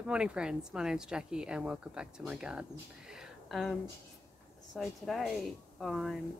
Good morning friends, my name's Jackie and welcome back to my garden. Um, so today I'm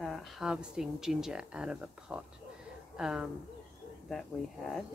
uh, harvesting ginger out of a pot um, that we had.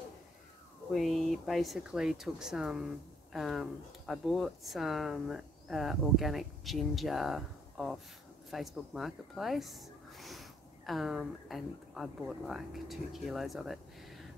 We basically took some, um, I bought some uh, organic ginger off Facebook Marketplace um, and I bought like two kilos of it.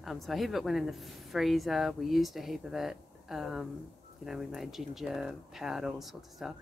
Um, so a heap of it went in the freezer, we used a heap of it, um, you know, we made ginger powder, all sorts of stuff.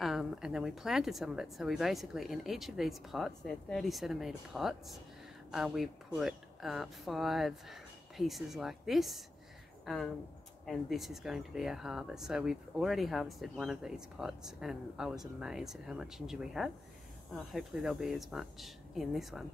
Um, and then we planted some of it. So we basically, in each of these pots, they're 30 centimetre pots, uh, we put uh, five pieces like this. Um, and this is going to be our harvest. So we've already harvested one of these pots and I was amazed at how much ginger we had. Uh, hopefully there'll be as much in this one.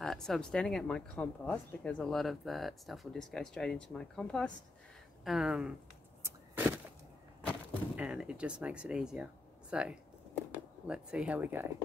Uh, so I'm standing at my compost because a lot of the stuff will just go straight into my compost. Um, and it just makes it easier. So let's see how we go.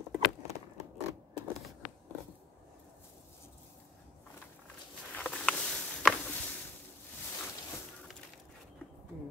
Hmm.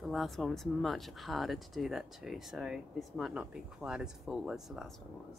The last one was much harder to do that too, so this might not be quite as full as the last one was.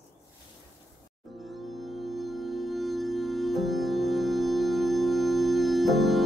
Hey,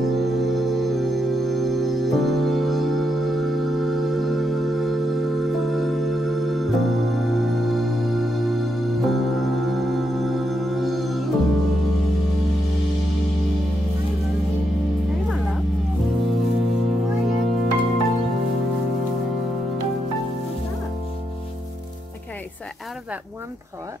that one pot,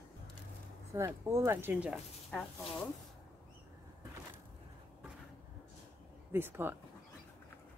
so that's all that ginger out of this pot.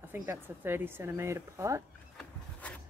I think that's a 30 centimetre pot.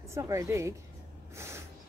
It's not very big.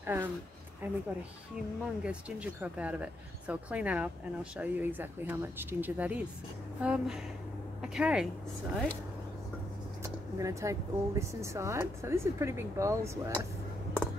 Um, and we got a humongous ginger crop out of it. So I'll clean that up and I'll show you exactly how much ginger that is. Um, okay, so I'm going to take all this inside. So this is pretty big bowls worth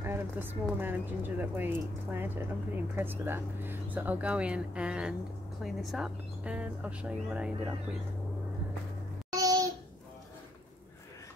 out of the small amount of ginger that we planted. I'm pretty impressed with that. So I'll go in and clean this up and I'll show you what I ended up with.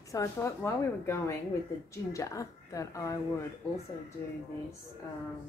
So I thought while we were going with the ginger that I would also do this um,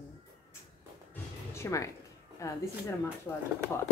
turmeric. Uh, this is in a much larger pot.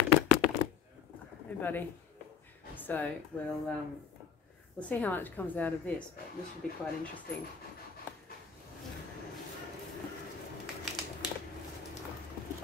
Hey buddy. So we'll um, we'll see how much comes out of this, but this should be quite interesting.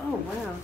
Oh wow.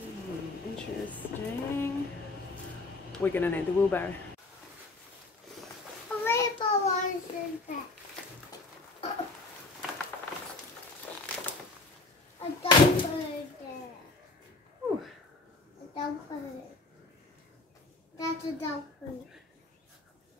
Hmm, interesting. We're gonna need the wheelbarrow.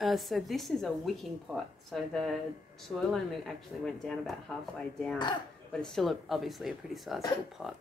Uh, so this is a wicking pot. So the soil only actually went down about halfway down, but it's still a, obviously a pretty sizable pot.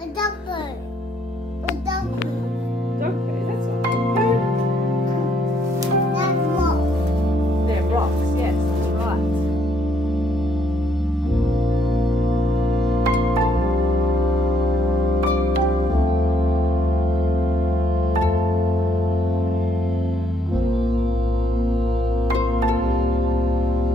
A bird. A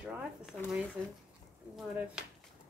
dry for some reason. You might have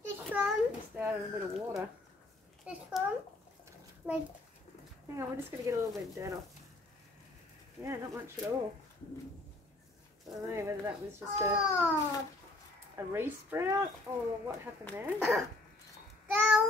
this one. missed out on a bit of water. This one. Like. Hang on, we're just going to get a little bit of dirt off. Yeah, not much at all. So I don't know whether that was just oh. a, a resprout or what happened there. that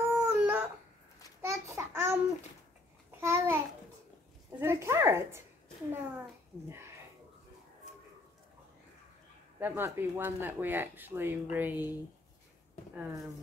not. that's um carrot. Is it a carrot? No. No. That might be one that we actually re um,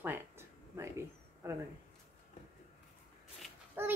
plant, maybe. I don't know. Oh,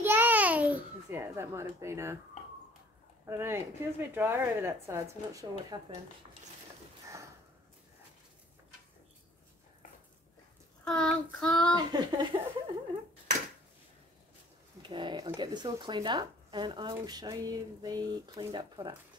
yay! yeah, that might have been a. I don't know. It feels a bit drier over that side, so I'm not sure what happened. Hong Kong. okay, I'll get this all cleaned up and I will show you the cleaned up product.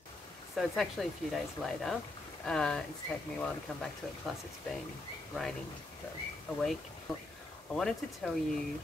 So it's actually a few days later. Uh, it's taken me a while to come back to it, plus it's been raining for a week. I wanted to tell you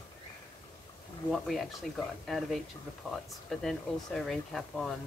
what we actually got out of each of the pots, but then also recap on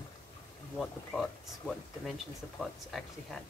what the pots, what dimensions the pots actually had.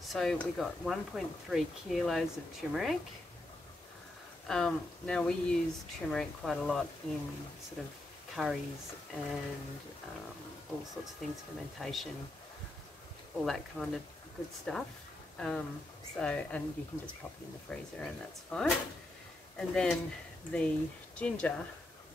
So we got 1.3 kilos of turmeric. Um, now we use turmeric quite a lot in sort of curries and um, all sorts of things, fermentation, all that kind of good stuff. Um, so, and you can just pop it in the freezer and that's fine. And then the ginger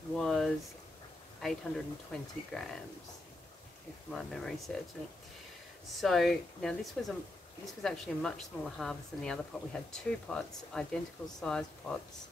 was 820 grams, if my memory serves me. So now this was a this was actually a much smaller harvest than the other pot. We had two pots, identical sized pots,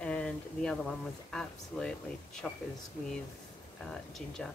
and the other one was absolutely chockers with uh, ginger,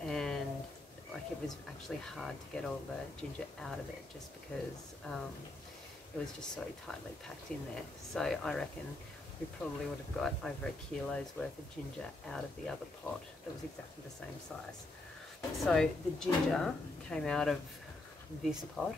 and like it was actually hard to get all the ginger out of it just because um, it was just so tightly packed in there. So I reckon we probably would have got over a kilo's worth of ginger out of the other pot that was exactly the same size. So the ginger came out of this pot.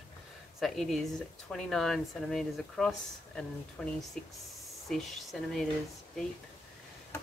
So it is 29 centimetres across and 26-ish centimetres deep.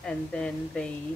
And then the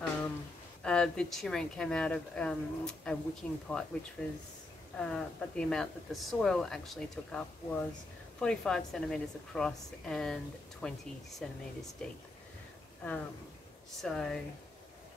um, uh, the turmeric came out of um, a wicking pot, which was, uh, but the amount that the soil actually took up was 45 centimetres across and 20 centimetres deep. Um, so,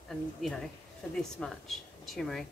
and you know, for this much turmeric,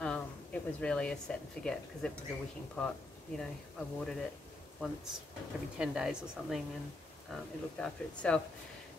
um, it was really a set and forget because it was a wicking pot. You know, I watered it once every 10 days or something and um, it looked after itself.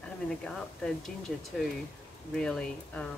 And I mean, the, gar- the ginger too really, um,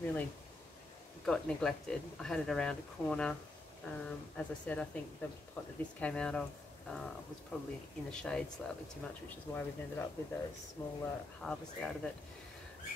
really got neglected. I had it around a corner. Um, as I said, I think the pot that this came out of uh, was probably in the shade slightly too much, which is why we've ended up with a smaller harvest out of it.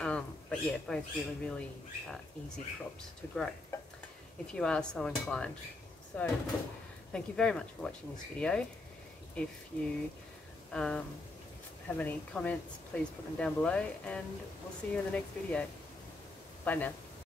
Um, but yeah, both really, really uh, easy crops to grow if you are so inclined. So thank you very much for watching this video. If you um, have any comments, please put them down below and we'll see you in the next video. Bye now.